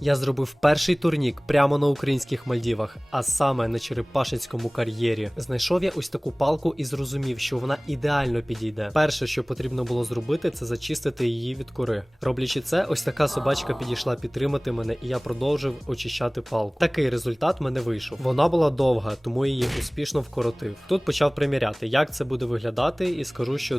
Я зробив перший турнік прямо на українських Мальдівах, а саме на Черепашинському кар'єрі. Знайшов я ось таку палку і зрозумів, що вона ідеально підійде. Перше, що потрібно було зробити, це зачистити її від кори. Роблячи це, ось така собачка підійшла підтримати мене, і я продовжив очищати палку. Такий результат мене вийшов. Вона була довга, тому її успішно вкоротив. Тут почав приміряти, як це буде виглядати, і скажу, що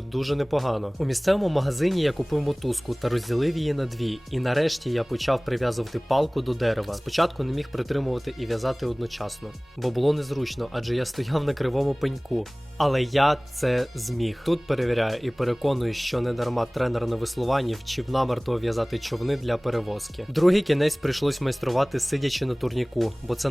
дуже непогано. У місцевому магазині я купив мотузку та розділив її на дві. І нарешті я почав прив'язувати палку до дерева. Спочатку не міг притримувати і в'язати одночасно, бо було незручно, адже я стояв на кривому пеньку. Але я це зміг. Тут перевіряю і переконую, що не дарма тренер на веслуванні вчив намертво в'язати човни для перевозки. Другий кінець прийшлось майструвати сидячи на турніку, бо це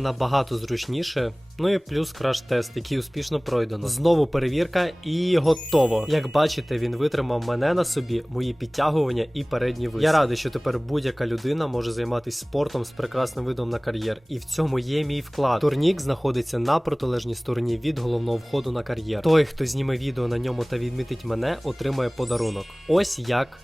набагато зручніше. Ну і плюс краш-тест, який успішно пройдено. Знову перевірка і готово. Як бачите, він витримав мене на собі, мої підтягування і передні виси. Я радий, що тепер будь-яка людина може займатися спортом з прекрасним видом на кар'єр, і в цьому є мій вклад. Турнік знаходиться на протилежній стороні від головного входу на кар'єр. Той, хто зніме відео на ньому та відмітить мене, отримає подарунок. Ось як